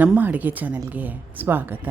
ನಮ್ಮ ಅಡುಗೆ ಚಾನೆಲ್ಗೆ ಸ್ವಾಗತ.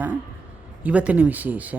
ಇವತ್ತಿನ ವಿಶೇಷ,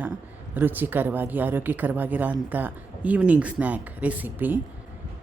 ರುಚಿಕರವಾಗಿ, ಆರೋಗ್ಯಕರವಾಗಿರೋ ಅಂಥ ಈವ್ನಿಂಗ್ ಸ್ನ್ಯಾಕ್ ರೆಸಿಪಿ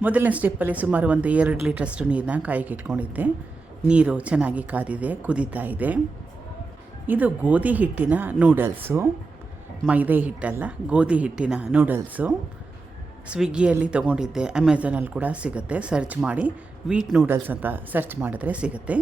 ಮೊದಲನೇ ಸ್ಟೆಪ್ಪಲ್ಲಿ ಸುಮಾರು ಒಂದು ಎರಡು ಲೀಟ್ರಷ್ಟು ನೀರನ್ನ ಕಾಯಿಗೆ ಇಟ್ಕೊಂಡಿದ್ದೆ. ನೀರು ಚೆನ್ನಾಗಿ ಕಾದಿದೆ, ಕುದಿತಾ ಇದೆ. ಇದು ಗೋಧಿ ಹಿಟ್ಟಿನ ನೂಡಲ್ಸು ಮೈದೆ ಹಿಟ್ಟಲ್ಲ, ಗೋಧಿ ಹಿಟ್ಟಿನ ನೂಡಲ್ಸು ಸ್ವಿಗ್ಗಿಯಲ್ಲಿ ತೊಗೊಂಡಿದ್ದೆ ಅಮೆಝಾನಲ್ಲಿ ಕೂಡ ಸಿಗುತ್ತೆ. ಸರ್ಚ್ ಮಾಡಿ ವೀಟ್ ನೂಡಲ್ಸ್ ಅಂತ ಸರ್ಚ್ ಮಾಡಿದ್ರೆ ಸಿಗುತ್ತೆ.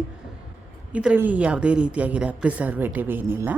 ಇದರಲ್ಲಿ ಯಾವುದೇ ರೀತಿಯಾಗಿರೋ ಪ್ರಿಸರ್ವೇಟಿವ್ ಏನಿಲ್ಲ.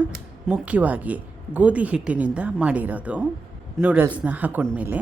ಮುಖ್ಯವಾಗಿ ಗೋಧಿ ಹಿಟ್ಟಿನಿಂದ ಮಾಡಿರೋದು. ನೂಡಲ್ಸ್ನ ಹಾಕೊಂಡ್ಮೇಲೆ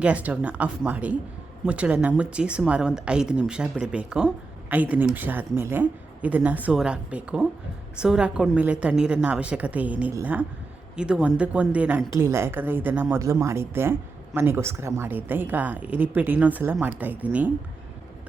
ಗ್ಯಾಸ್ ಸ್ಟವ್ನ ಆಫ್ ಮಾಡಿ ಮುಚ್ಚಳನ್ನು ಮುಚ್ಚಿ ಸುಮಾರು ಒಂದು ಐದು ನಿಮಿಷ ಬಿಡಬೇಕು. ಐದು ನಿಮಿಷ ಆದಮೇಲೆ ಇದನ್ನು ಸೋರು ಹಾಕಬೇಕು ಸೋರು ಮೇಲೆ ತಣ್ಣೀರಿನ ಅವಶ್ಯಕತೆ ಏನಿಲ್ಲ. ಇದು ಒಂದಕ್ಕೊಂದೇನು ಅಂಟಲಿಲ್ಲ. ಯಾಕಂದರೆ ಇದನ್ನು ಮೊದಲು ಮಾಡಿದ್ದೆ. ಮನೆಗೋಸ್ಕರ ಮಾಡಿದ್ದೆ. ಈಗ ರಿಪೀಟ್ ಇನ್ನೊಂದು ಸಲ ಮಾಡ್ತಾಯಿದ್ದೀನಿ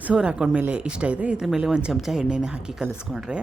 ಸೋರು ಹಾಕೊಂಡ್ಮೇಲೆ ಇಷ್ಟ ಇದೆ. ಇದ್ರ ಮೇಲೆ ಒಂದು ಚಮಚ ಎಣ್ಣೆನ ಹಾಕಿ ಕಲಿಸ್ಕೊಂಡ್ರೆ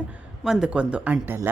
ಒಂದಕ್ಕೊಂದು ಅಂಟಲ್ಲ.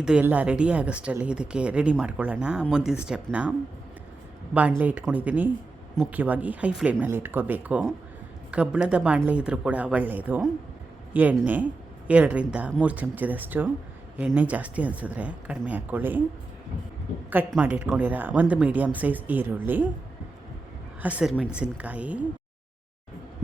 ಇದು ಎಲ್ಲ ರೆಡಿ ಆಗೋಷ್ಟರಲ್ಲಿ ಇದಕ್ಕೆ ರೆಡಿ ಮಾಡ್ಕೊಳ್ಳೋಣ. ಮುಂದಿನ ಸ್ಟೆಪ್ನ ಬಾಣಲೆ ಇಟ್ಕೊಂಡಿದ್ದೀನಿ ಮುಖ್ಯವಾಗಿ ಹೈ ಫ್ಲೇಮ್ನಲ್ಲಿ ಇಟ್ಕೋಬೇಕು. ಕಬ್ಬಿಣದ ಬಾಣಲೆ ಇದ್ದರೂ ಕೂಡ ಒಳ್ಳೆಯದು ಎಣ್ಣೆ ಎರಡರಿಂದ ಮೂರು ಚಮಚದಷ್ಟು. ಎಣ್ಣೆ ಜಾಸ್ತಿ ಅನಿಸಿದ್ರೆ ಕಡಿಮೆ ಹಾಕ್ಕೊಳ್ಳಿ. ಕಟ್ ಮಾಡಿ ಇಟ್ಕೊಂಡಿರೋ ಒಂದು ಮೀಡಿಯಮ್ ಸೈಜ್ ಈರುಳ್ಳಿ, ಹಸಿರು ಮೆಣಸಿನ್ಕಾಯಿ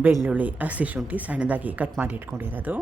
ಬೆಳ್ಳುಳ್ಳಿ, ಹಸಿ ಶುಂಠಿ ಸಣ್ಣದಾಗಿ ಕಟ್ ಮಾಡಿ ಇಟ್ಕೊಂಡಿರೋದು.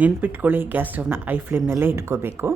ನೆನ್ಪಿಟ್ಕೊಳ್ಳಿ ಗ್ಯಾಸ್ ಸ್ಟವ್ನ ಐ ಫ್ಲೇಮ್ನಲ್ಲೇ ಇಟ್ಕೋಬೇಕು.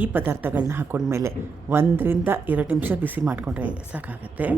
ಈ ಪದಾರ್ಥಗಳನ್ನ ಹಾಕೊಂಡ್ಮೇಲೆ ಒಂದರಿಂದ ಎರಡು ನಿಮಿಷ ಬಿಸಿ ಮಾಡಿಕೊಂಡ್ರೆ ಸಾಕಾಗುತ್ತೆ.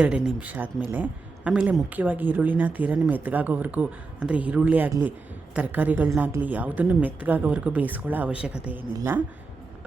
ಎರಡು ನಿಮಿಷ ಆದಮೇಲೆ ಆಮೇಲೆ ಮುಖ್ಯವಾಗಿ ಈರುಳ್ಳಿನ ತೀರನೇ ಮೆತ್ತಗಾಗೋವರೆಗೂ, ಅಂದರೆ ಈರುಳ್ಳಿ ಆಗಲಿ ತರಕಾರಿಗಳನ್ನಾಗಲಿ ಯಾವುದನ್ನು ಮೆತ್ತಗಾಗೋವರೆಗೂ ಬೇಯಿಸ್ಕೊಳ್ಳೋ ಅವಶ್ಯಕತೆ ಏನಿಲ್ಲ.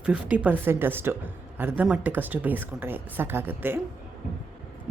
ಫಿಫ್ಟಿ ಪರ್ಸೆಂಟ್ ಅಷ್ಟು, ಅರ್ಧ ಮಟ್ಟಕ್ಕಷ್ಟು ಬೇಯಿಸ್ಕೊಂಡ್ರೆ ಸಾಕಾಗುತ್ತೆ.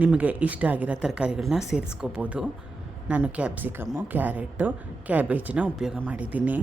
ನಿಮಗೆ ಇಷ್ಟ ಆಗಿರೋ ತರಕಾರಿಗಳನ್ನ ಸೇರಿಸ್ಕೋಬೋದು. ನಾನು ಕ್ಯಾಪ್ಸಿಕಮ್ಮು, ಕ್ಯಾರೆಟು ಕ್ಯಾಬೇಜನ್ನ ಉಪಯೋಗ ಮಾಡಿದ್ದೀನಿ.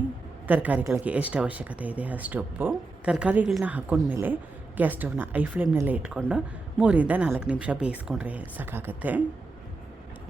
ತರಕಾರಿಗಳಿಗೆ ಎಷ್ಟು ಅವಶ್ಯಕತೆ ಇದೆ ಅಷ್ಟು ಉಪ್ಪು. ತರಕಾರಿಗಳನ್ನ ಹಾಕೊಂಡ್ಮೇಲೆ ಗ್ಯಾಸ್ ಸ್ಟವ್ನ ಐ ಫ್ಲೇಮ್ನಲ್ಲೇ ಇಟ್ಕೊಂಡು ಮೂರಿಂದ ನಾಲ್ಕು ನಿಮಿಷ ಬೇಯಿಸ್ಕೊಂಡ್ರೆ ಸಾಕಾಗುತ್ತೆ.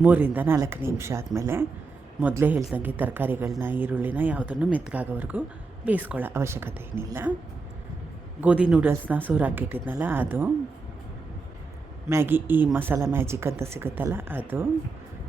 ಮೂರಿಂದ ನಾಲ್ಕು ನಿಮಿಷ ಆದಮೇಲೆ ಮೊದಲೇ ಹೇಳ್ದಂಗೆ ತರಕಾರಿಗಳನ್ನ ಈರುಳ್ಳಿನ ಯಾವುದನ್ನು ಮೆತ್ತಗಾಗೋವರೆಗೂ ಬೇಯಿಸ್ಕೊಳ್ಳೋ ಅವಶ್ಯಕತೆ ಏನಿಲ್ಲ. ಗೋಧಿ ನೂಡಲ್ಸ್ನ ಸೂರಾಕಿಟ್ಟಿದ್ನಲ್ಲ ಅದು. ಮ್ಯಾಗಿ ಈ ಮಸಾಲ ಮ್ಯಾಜಿಕ್ ಅಂತ ಸಿಗುತ್ತಲ್ಲ ಅದು.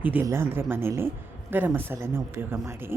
ಇದಿಲ್ಲ ಅಂದರೆ ಮನೇಲಿ ಗರಂ ಮಸಾಲೆನ ಉಪಯೋಗ ಮಾಡಿ.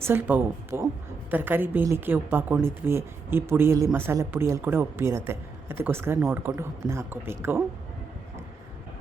ಸ್ವಲ್ಪ ಉಪ್ಪು, ತರಕಾರಿ ಬೇಯಲಿಕ್ಕೆ ಉಪ್ಪು ಹಾಕ್ಕೊಂಡಿದ್ವಿ ಈ ಪುಡಿಯಲ್ಲಿ, ಮಸಾಲೆ ಪುಡಿಯಲ್ಲಿ ಕೂಡ ಉಪ್ಪಿರುತ್ತೆ ಅದಕ್ಕೋಸ್ಕರ ನೋಡಿಕೊಂಡು ಉಪ್ಪನ್ನ ಹಾಕ್ಕೋಬೇಕು.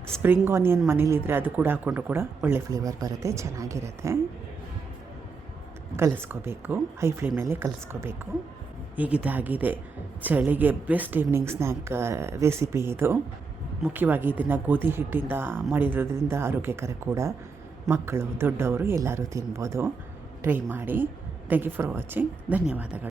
ಸ್ಪ್ರಿಂಗ್ ಆನಿಯನ್ ಮನೇಲಿದ್ದರೆ ಅದು ಕೂಡ ಹಾಕ್ಕೊಂಡ್ರು ಕೂಡ ಒಳ್ಳೆ ಫ್ಲೇವರ್ ಬರುತ್ತೆ, ಚೆನ್ನಾಗಿರುತ್ತೆ. ಕಲಿಸ್ಕೋಬೇಕು. ಹೈ ಫ್ಲೇಮ್ನಲ್ಲೇ ಕಲಿಸ್ಕೋಬೇಕು. ಈಗಿದಾಗಿದೆ ಚಳಿಗೆ ಬೆಸ್ಟ್ ಈವ್ನಿಂಗ್ ಸ್ನ್ಯಾಕ್, ರೆಸಿಪಿ ಇದು. ಮುಖ್ಯವಾಗಿ ಇದನ್ನು ಗೋಧಿ ಹಿಟ್ಟಿಂದ ಮಾಡಿರೋದ್ರಿಂದ ಆರೋಗ್ಯಕರ ಕೂಡ. ಮಕ್ಕಳು, ದೊಡ್ಡವರು ಎಲ್ಲರೂ ತಿನ್ಬೋದು. ಟ್ರೈ ಮಾಡಿ. ಥ್ಯಾಂಕ್ ಯು ಫಾರ್ ವಾಚಿಂಗ್ ಧನ್ಯವಾದಗಳು.